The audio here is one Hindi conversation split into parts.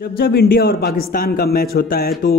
जब जब इंडिया और पाकिस्तान का मैच होता है तो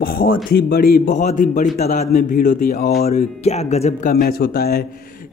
बहुत ही बड़ी, बहुत ही बड़ी तादाद में भीड़ होती है और क्या गजब का मैच होता है।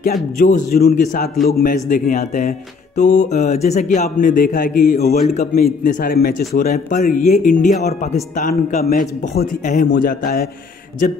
क्या जोश जुनून के साथ लोग मैच देखने आते हैं। तो जैसा कि आपने देखा है कि वर्ल्ड कप में इतने सारे मैचेस हो रहे हैं, पर ये इंडिया और पाकिस्तान का मैच बहुत ही अहम हो जाता है। जब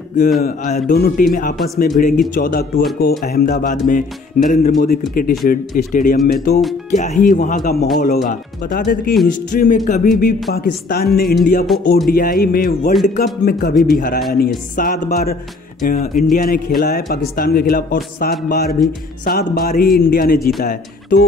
दोनों टीमें आपस में भिड़ेंगी 14 अक्टूबर को अहमदाबाद में नरेंद्र मोदी क्रिकेट स्टेडियम में तो क्या ही वहाँ का माहौल होगा? बता देते कि हिस्ट्री में कभी भी पाकिस्तान ने इंडिया को ओडीआई में वर्ल्ड कप में कभी भी हराया नहीं है। सात बार इंडिया ने खेला है, पाकिस्तान के खिलाफ, और सात बार भी, सात बार ही इंडिया ने जीता है। तो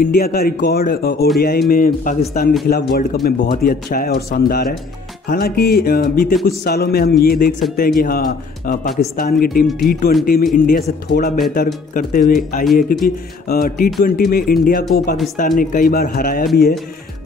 इंडिया का रिकॉर्ड ओडीआई में पाकिस्तान के खिलाफ वर्ल्ड कप में बहुत ही अच्छा है और शानदार है। हालाँकि बीते कुछ सालों में हम ये देख सकते हैं कि हाँ पाकिस्तान की टीम टी ट्वेंटी में इंडिया से थोड़ा बेहतर करते हुए आई है क्योंकि टी ट्वेंटी में इंडिया को पाकिस्तान ने कई बार हराया भी है।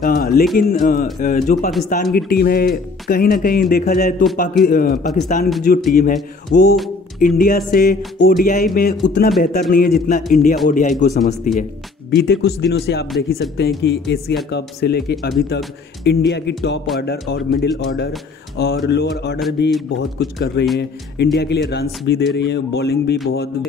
आ, लेकिन आ, जो पाकिस्तान की टीम है कहीं ना कहीं देखा जाए तो पाकि, आ, पाकिस्तान की जो टीम है वो इंडिया से ओडीआई में उतना बेहतर नहीं है जितना इंडिया ओडीआई को समझती है। बीते कुछ दिनों से आप देख ही सकते हैं कि एशिया कप से लेके अभी तक इंडिया की टॉप ऑर्डर और मिडिल ऑर्डर और लोअर ऑर्डर भी बहुत कुछ कर रही हैं। इंडिया के लिए रन्स भी दे रही है बॉलिंग भी बहुत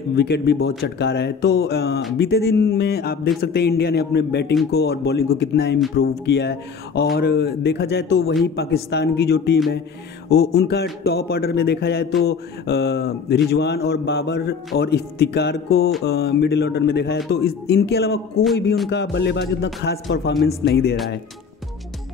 विकेट भी बहुत चटका रहा है। तो बीते दिन में आप देख सकते हैं इंडिया ने अपने बैटिंग को और बॉलिंग को कितना इम्प्रूव किया है। और देखा जाए तो वही पाकिस्तान की जो टीम है, वो उनका टॉप ऑर्डर में देखा जाए तो रिजवान और बाबर और इफ्तिकार को मिडिल ऑर्डर में देखा जाए तो इनके अलावा कोई भी उनका बल्लेबाज उतना खास परफॉर्मेंस नहीं दे रहा है।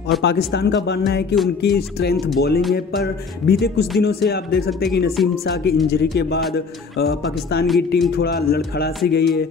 और पाकिस्तान का मानना है कि उनकी स्ट्रेंथ बॉलिंग है, पर बीते कुछ दिनों से आप देख सकते हैं कि नसीम शाह की इंजरी के बाद पाकिस्तान की टीम थोड़ा लड़खड़ा सी गई है।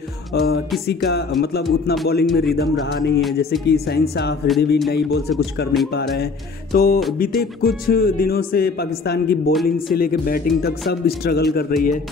किसी का मतलब उतना बॉलिंग में रिदम रहा नहीं है, जैसे कि साइन शाह अफरीदी भी नई बॉल से कुछ कर नहीं पा रहे हैं। तो बीते कुछ दिनों से पाकिस्तान की बॉलिंग से लेकर बैटिंग तक सब स्ट्रगल कर रही है।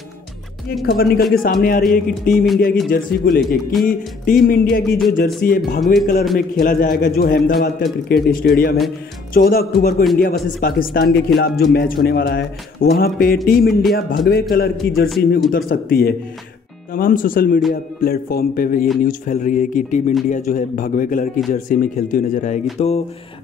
एक खबर निकल के सामने आ रही है कि टीम इंडिया की जर्सी को लेके, कि टीम इंडिया की जो जर्सी है, भगवे कलर में खेला जाएगा, जो अहमदाबाद का क्रिकेट स्टेडियम है। 14 अक्टूबर को इंडिया वर्सेस पाकिस्तान के खिलाफ जो मैच होने वाला है, वहाँ पे टीम इंडिया भगवे कलर की जर्सी में उतर सकती है। तमाम सोशल मीडिया प्लेटफॉर्म पे ये न्यूज़ फैल रही है कि टीम इंडिया जो है भगवे कलर की जर्सी में खेलती हुई नज़र आएगी। तो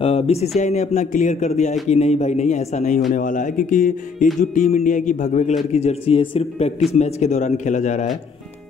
बीसीसीआई ने अपना क्लियर कर दिया है कि नहीं भाई, नहीं, ऐसा नहीं होने वाला है, क्योंकि ये जो टीम इंडिया की भगवे कलर की जर्सी है, सिर्फ़ प्रैक्टिस मैच के दौरान खेला जा रहा है।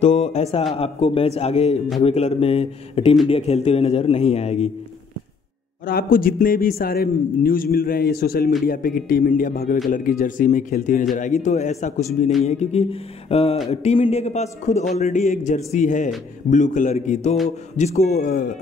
तो ऐसा आपको मैच आगे भगवे कलर में टीम इंडिया खेलते हुए नज़र नहीं आएगी। और आपको जितने भी सारे न्यूज़ मिल रहे हैं, ये सोशल मीडिया पे कि टीम इंडिया भगवे कलर की जर्सी में खेलती हुई नज़र आएगी तो ऐसा कुछ भी नहीं है क्योंकि टीम इंडिया के पास खुद ऑलरेडी एक जर्सी है ब्लू कलर की तो जिसको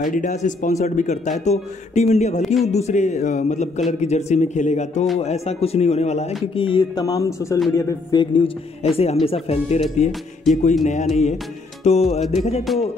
एडिडास स्पॉन्सर्ड भी करता है तो टीम इंडिया भले क्यों दूसरे मतलब कलर की जर्सी में खेलेगा तो ऐसा कुछ नहीं होने वाला है क्योंकि ये तमाम सोशल मीडिया पर फेक न्यूज़ ऐसे हमेशा फैलती रहती है, ये कोई नया नहीं है। तो देखा जाए तो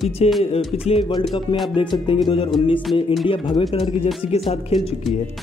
पीछे पिछले वर्ल्ड कप में आप देख सकते हैं कि 2019 में इंडिया भगवे कलर की जर्सी के साथ खेल चुकी है।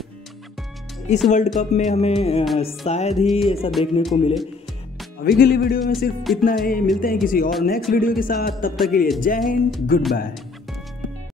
इस वर्ल्ड कप में हमें शायद ही ऐसा देखने को मिले। अभी के लिए वीडियो में सिर्फ़ इतना ही। मिलते हैं किसी और नेक्स्ट वीडियो के साथ। तब तक के लिए जय हिंद, गुड बाय।